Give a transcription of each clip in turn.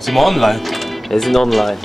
Si online. Wir sind online.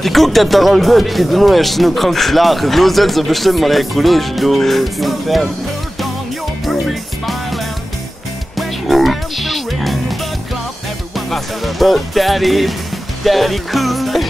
Wie guckt dat da all gut wie du no echt no kan ze lachen Lo se so bestimmt mal Kol du Daddy, Daddy cool.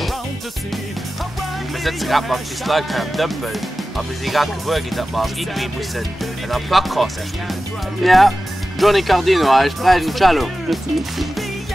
Wir setzen gerade mal die Slide am Dömpel. Aber wir sind gerade geworden, dass wir irgendwie müssen einen Plakos erspielen. Ja, Johnny Cardino a Spreiden Cello.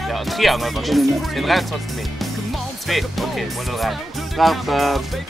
Ja, Trier Den 23 Mei. Zwee okay,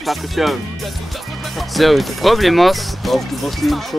Perkusioun. So de Problem ass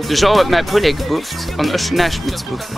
De Jo et mei Pole gebuft an ëch nächt mit buffen.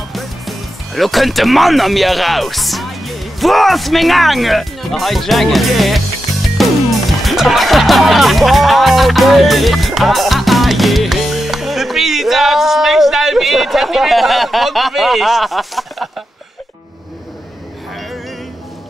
Lo kënnt de Mann am mir raus! Wos még ange? Haijangen!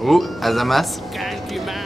Oh, also was?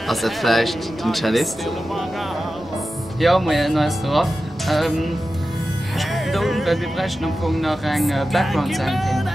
Was das vielleicht ein Cellist? Ja, mein neues Dorf. Ähm, da unten werden wir brechen am Punkt nach einem Background-Sampling.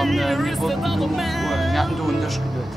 Und äh, wir wurden da unten durchgeführt.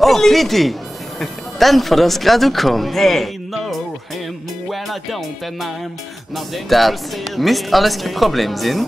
Oh, Piti! Dan ver das grad kom Dat mist alles ke Problem sinn?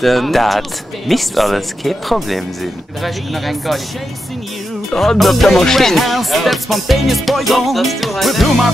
Den Dat misst alles kein Problem sinn.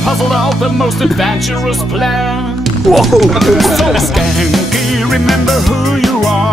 Puzzled out the most adventurous plan. So skanky, remember who you are,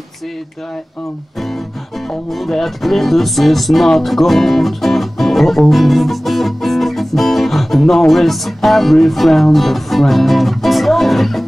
skanky. 1, 2, 3, um. All that glitters is not gold. Oh, oh. Nor is every frown a friend.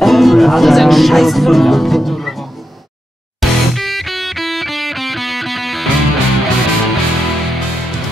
Every frown a friend.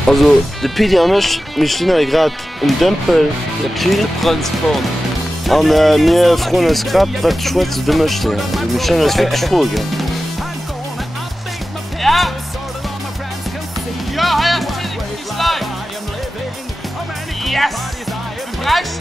Also de Pidi anch mich stinnner grad um Dëmpel Kiel Transform. an äh, mir fro Skrap wat schwa ze dëmmerchte. Michchen as froge. Ja! Yes!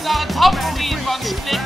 Noch einen Tambourine, wenn es klickt.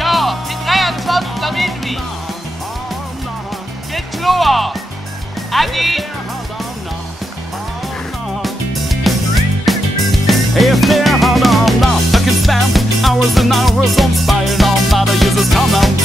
Ja, die 23, da bin wir. Geht klar. Adi! If they're hard on not, I can spend hours and hours on spying on other users' comments.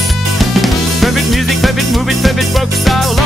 Favorite music, favorite movie, favorite book style.